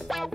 Hello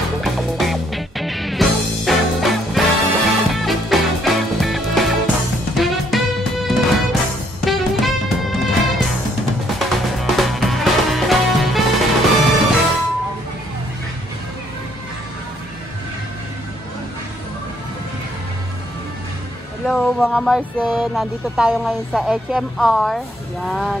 mga Marce, nandito tayo ngayon sa HMR. Yan.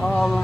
Oh,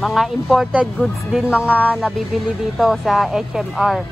mga imported goods din mga nabibili dito sa HMR.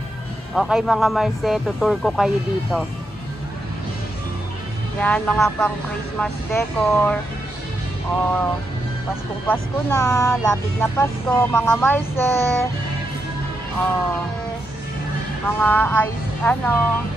Okay mga Marce, tutur ko kayo dito. Yan, mga pang Christmas decor. Oh, Paskong Pasko na, lapit na Pasko, mga Marce. Oh, mga ice, ano,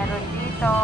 meron dito.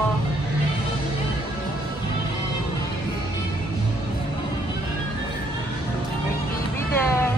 May TV din.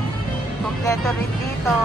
Kompleto rin dito.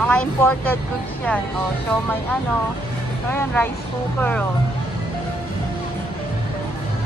Mga imported goods yan. O, so may ano. So yan, rice cooker o.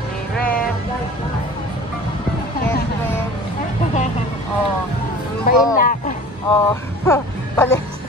May ref. Yes, ref. O. Bailak. O. Balis.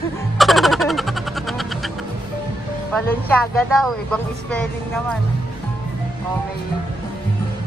Balenciaga daw, ibang spelling naman. O, may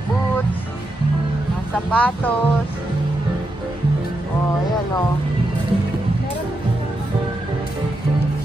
boots, sapatos. O, ayan o.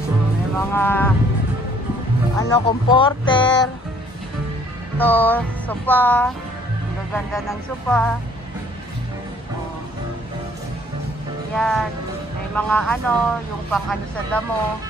May mga ano, comforter. Ito, sopa. Gaganda ng sopa. O. Yan. May mga ano, yung pang ano sa damo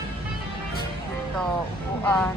dito, upuan,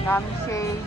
lampshade,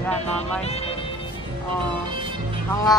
yan, mga Mars. Oh, mga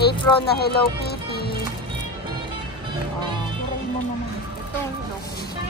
apron na Hello Kitty. Oh, ito, Hello Kitty.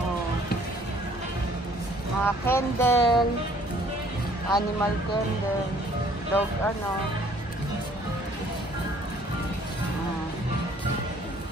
Oh, mga candle, animal candle, dog ano,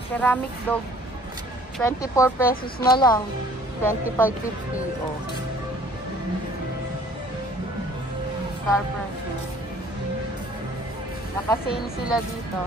ceramic dog 24 pesos na lang. 25.50 oh. Car nakasale sila dito.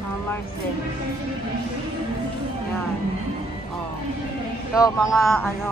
Mga Marcel. Yan. Oh. Ito mga ano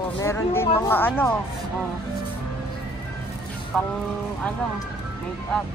oh meron din mga ano oh. Pang ano make up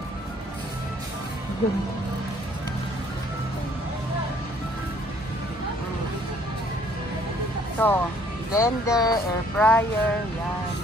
So, blender, air fryer, yan.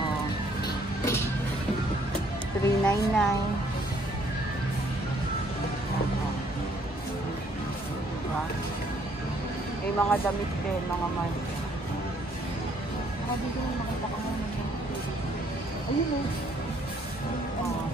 Oh. 399. Yan, oh. Diba? May mga damit din, mga man. Sabi ko makita ko mo. Ayun eh. Oh.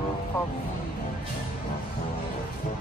Oh, coffee. Glass.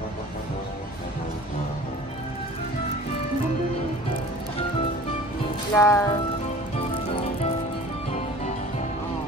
Oh.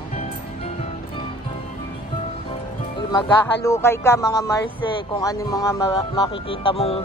Maghahalukay ka mga Marce kung ano mga ma- makikita mong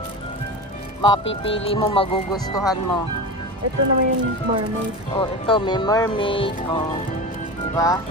mapipili mo, magugustuhan mo. Ito naman yung mermaid. Oh, ito may mermaid. Oh, di ba?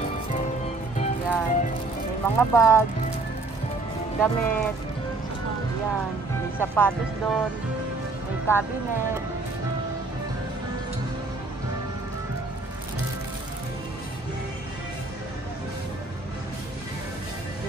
Yan. May mga bag, damit. Yan. May sapatos doon. May cabinet.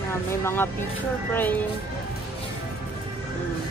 Yan. May mga picture frame. Hmm.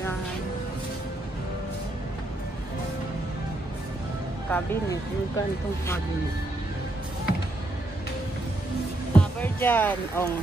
Yan. cabinet, yung kantong cabinet. Sir Jan, ong.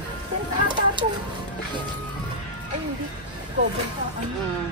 Ay, hindi. Kobo pa. Ano? Hmm.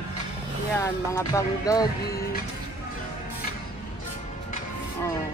Yan, mga pang-doggy. Oh. Hmm.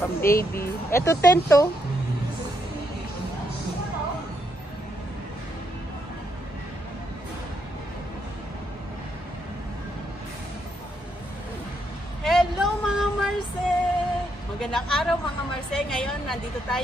pang baby. Ito 10 to.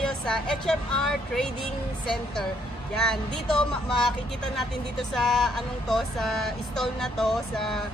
Tayo sa HMR Trading Center. Yan, dito ma- makikita natin dito sa anong to, sa stall na to, sa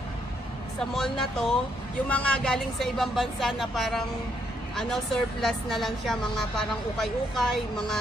sa mall na to, yung mga galing sa ibang bansa na parang ano surplus na lang siya, mga parang ukay-ukay, mga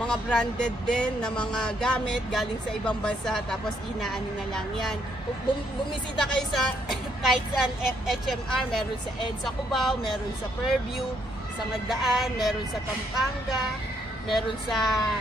mga branded din na mga gamit galing sa ibang bansa tapos inaano na lang yan. Bum- bumisita kayo sa kahit saan HMR, meron sa EDSA Cubao, meron sa Fairview, sa Magdaan, meron sa Pampanga, meron sa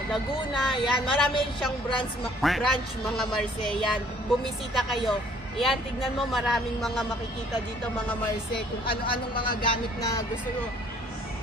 Laguna, yan. Marami siyang branch, branch mga Marse, yan. Bumisita kayo. Yan, tignan mo, maraming mga makikita dito mga Marse, kung ano-anong mga gamit na gusto mo.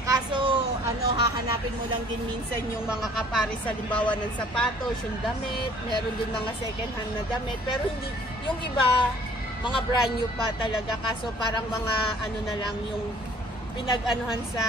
Kaso, ano, hahanapin mo lang din minsan yung mga kapares sa limbawa ng sapatos, yung damit, meron din mga second hand na damit, pero hindi, yung iba, mga brand new pa talaga, kaso parang mga ano na lang yung pinag-anuhan sa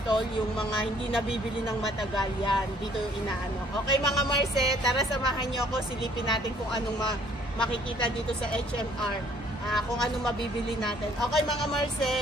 stall, yung mga hindi nabibili ng matagal yan, dito yung inaano. Okay mga Marce, tara samahan niyo ako, silipin natin kung anong ma- makikita dito sa HMR, ah, kung anong mabibili natin. Okay mga Marce,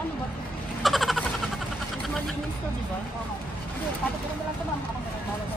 Ano ba? Malinis to, di ba? Oo. Hindi, patatulan mo lang ito, ma'am. Ako.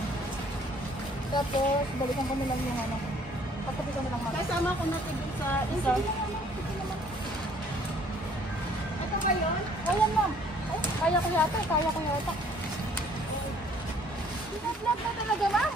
Tapos, balikan ko na lang yung ano. Patabi ko na lang, ma'am. kasama ko na ito sa Isa. isa. Yun? Oh, yan, ma'am. Ay, kaya ko yata, kaya ko yata. Flat na talaga, ma'am.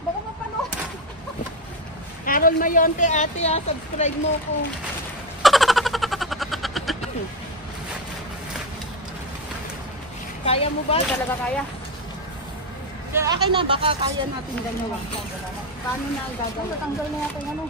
Baka mapano. Carol Mayonte, ate ha, subscribe mo ko. Kaya mo ba? Hindi talaga kaya. Sir, akin na, baka kaya natin dalawa. Paano na ang gagawin? natanggal na yata yung ano.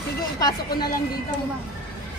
Sige, ipasok ko na lang dito.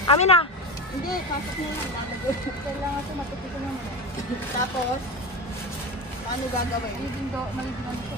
Amin na. Hindi, ipasok mo lang. lalagay. Kailangan ito, matutukan naman. Tapos, paano gagawin? Magiging do, magiging ano ito.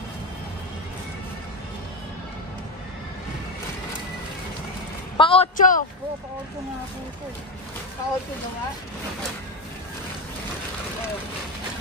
Pa-ocho. Oo, pa-orto nga po ito. Pa-8 na nga.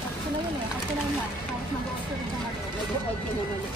Ako na yun eh. Ako na yun, ma'am. Tapos mag-orto rin sa mga Nag-8 na maliit.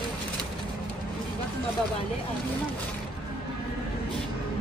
Hindi ba ito mababali? Ang Hindi na.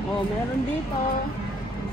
Oh, meron dito.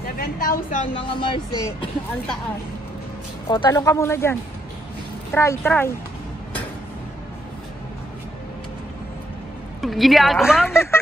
7,000 mga Marse. Ang taas. O, talong ka muna dyan. Try, try. Ginagawa mo.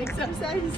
Exercise.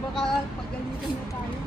Baka pagalitan na tayo.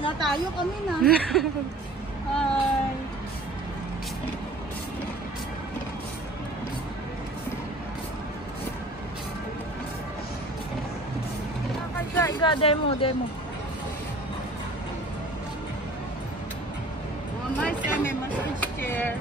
Beach na beach na tayo kami na. Hi. Iga, iga, demo, demo. Mga Marse, may massage chair.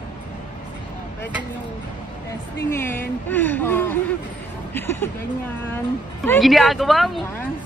Oh, pwede nyo testingin. Oh. Ganyan. Ginagawa mo. Ah.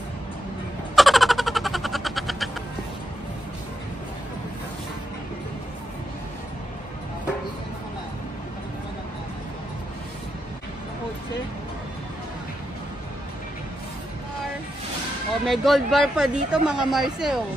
May gold bar pa dito mga Marce oh.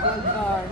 Gold bar.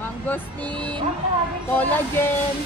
Mangosteen, collagen.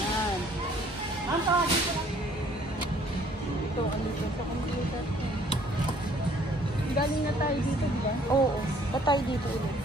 Yan. Ito, ano ito sa computer. Galing na tayo dito, di ba? Oo, ba't tayo dito ulit?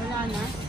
Wala na.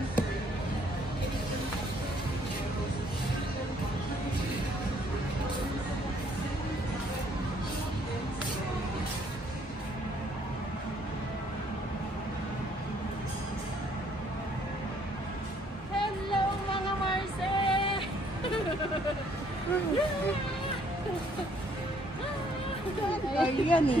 Ay, yan eh.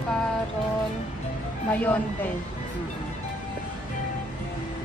Carol Mayonte.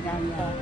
Yan, yan.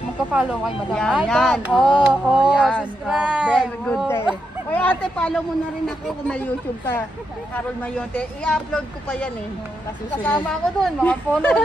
Magka-follow kay Madam. Yan, Ay, yan. Oo, oh, oh, yan. subscribe. Oh, very good Oh. day. Oy, ate, follow mo na rin ako kung may YouTube ka. Carol Mayonte. I-upload ko pa yan eh. Kasi Kasama ako doon, mga follow.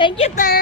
Thank you, te.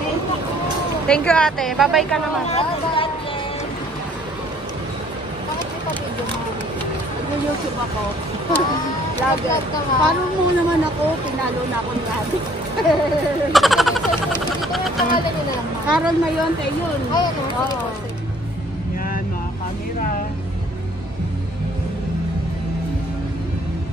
Thank you ate. Babay ka naman. Bakit may pa-video mo? Nag-YouTube ako. Vlogger. Paano mo naman ako? Pinalo na ako ni ate. Pangalan niyo na lang. Carol Mayonte, yun. Ay, ano? Yan, mga camera.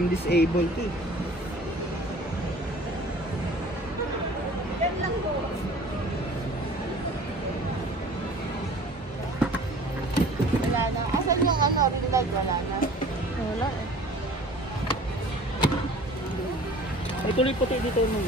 Pang disabled to. eh. Po. Wala na. Asan yung ano, life? Wala na. Wala eh. Ay, tuloy puti dito mo.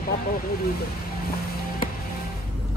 Ipapawak mo dito.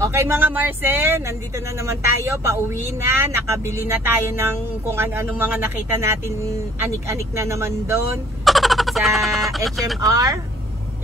Okay mga Marcel, nandito na naman tayo, pauwi na, nakabili na tayo ng kung ano-anong mga nakita natin, anik-anik na naman doon sa HMR.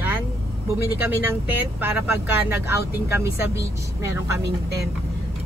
Yan, bumili kami ng tent para pagka nag-outing kami sa beach, meron kaming tent.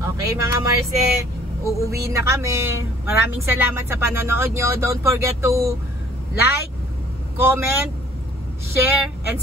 Okay mga Marcel, uuwi na kami. Maraming salamat sa panonood nyo. Don't forget to like, comment, share, and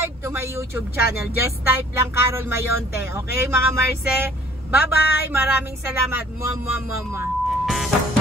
subscribe to my YouTube channel. Just type lang Carol Mayonte. Okay, mga Marce? Bye-bye! Maraming salamat. Mwah, mwah, mwah, mwah.